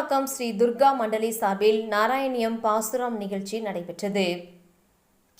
வில்லிவாக்கம் ஸ்ரீ துர்கா மண்டலி சார்பில் நாராயணியம் பாசுரம் நிகழ்ச்சி நடைபெற்றது.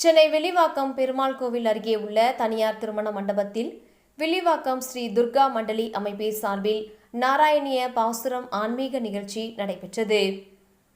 சென்னை வெளிவாக்கம் பெருமாள் கோவில் அருகே உள்ள தனியார் திருமண மண்டபத்தில் வில்லிவாக்கம் ஸ்ரீ துர்கா மண்டலி அமைப்பை சார்பில் நாராயணிய பாசுரம் ஆன்மீக நிகழ்ச்சி நடைபெற்றது.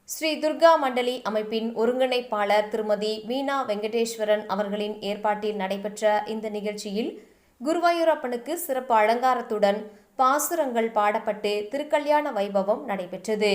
ஸ்ரீ துர்கா மண்டலி அமைப்பின் ஒருங்கிணைப்பாளர் திருமதி மீனா வெங்கடேஸ்வரன் அவர்களின் ஏற்பாட்டில் நடைபெற்ற இந்த நிகழ்ச்சியில் குருவாயூரப்பனுக்கு சிறப்பு அலங்காரத்துடன் பாசுரங்கள் பாடப்பட்டு திருக்கல்யாண வைபவம் நடைபெற்றது.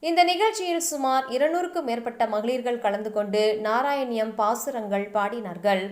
இந்த நிகழ்ச்சியில் சுமார் இருநூறுக்கும் மேற்பட்ட மகளிர்கள் கலந்து கொண்டு நாராயணியம் பாசுரங்கள் பாடினார்கள்.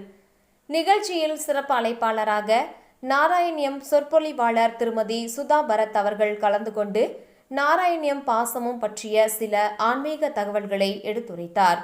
நிகழ்ச்சியில் சிறப்பு அழைப்பாளராக நாராயணியம் சொற்பொழிவாளர் திருமதி சுதா பரத் அவர்கள் கலந்து கொண்டு நாராயணியம் பாசமும் பற்றிய சில ஆன்மீக தகவல்களை எடுத்துரைத்தார்.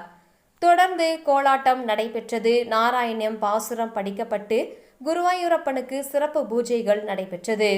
தொடர்ந்து கோலாட்டம் நடைபெற்றது. நாராயணம் பாசுரம் படிக்கப்பட்டு குருவாயூரப்பனுக்கு சிறப்பு பூஜைகள் நடைபெற்றது.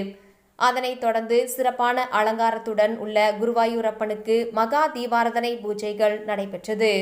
அதனைத் தொடர்ந்து சிறப்பான அலங்காரத்துடன் உள்ள குருவாயூரப்பனுக்கு மகா தீபாரதனை பூஜைகள் நடைபெற்றது.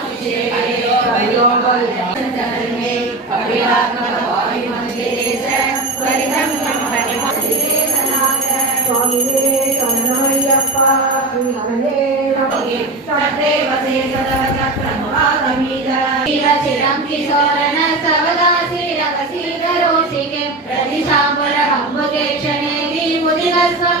षड्देवसे सदव चक्रमुरागमीधरचिरं किशोरन सवदा श्रीरवसीधरोषिके प्रतिशाम्बरहम्बुके क्षणे विमुदिरस्व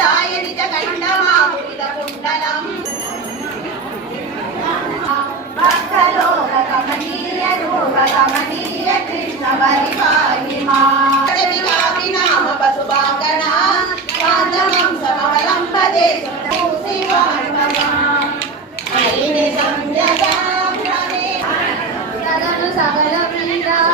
దాయనిత కనుండమాకు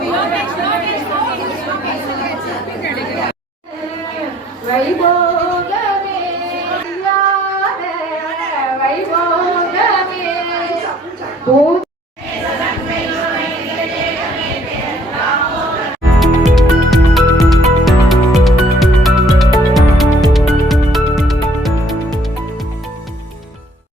Lokesh, Lokesh, Lokesh,